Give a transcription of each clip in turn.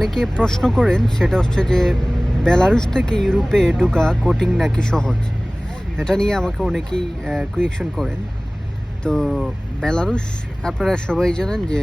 অনেকে প্রশ্ন করেন, সেটা হচ্ছে যে বেলারুস থেকে ইউরোপে ঢুকা কোটিং নাকি সহজ? এটা নিয়ে আমাকে অনেকেই কুয়েকশন করেন। তো বেলারুস আপনারা সবাই জানেন যে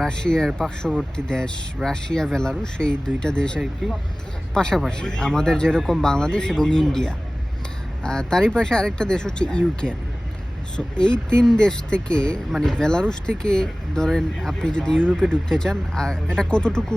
রাশিয়ার পার্শ্ববর্তী দেশ, রাশিয়া বেলারুস এই দুইটা দেশ আর কি পাশাপাশি। আমাদের যেরকম বাংলাদেশ এবং ইন্ডিয়া। তারই পাশে আরেকটা দেশ হচ্ছে ইউক্রেন। সো এই তিন দেশ থেকে মানে বেলারুস থেকে, ধরেন আপনি যদি ইউরোপে ঢুকতে চান আর এটা কতটুকু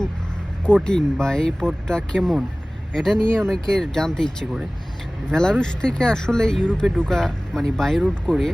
কঠিন বা এই পথটা কেমন? এটা নিয়ে অনেকে জানতে ইচ্ছে করে। বেলারুস থেকে আসলে ইউরোপে ঢুকা মানে বাই রুট করে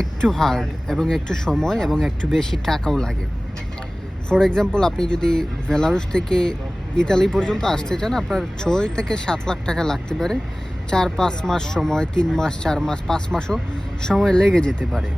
একটু হার্ড এবং একটু সময় এবং একটু বেশি টাকাও লাগে। ফর এক্সাম্পল আপনি যদি বেলারুস থেকে ইতালি পর্যন্ত আসতে চান, আপনার ছয় থেকে সাত লাখ টাকা লাগতে পারে। চার পাঁচ মাস সময়, তিন মাস, চার মাস, পাঁচ মাসও সময় লেগে যেতে পারে।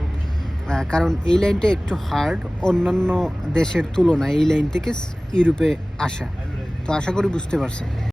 কারণ এই লাইনটা একটু হার্ড অন্যান্য দেশের তুলনায় এই লাইন থেকে ইউরোপে আসা। তো আশা করি বুঝতে পারছেন।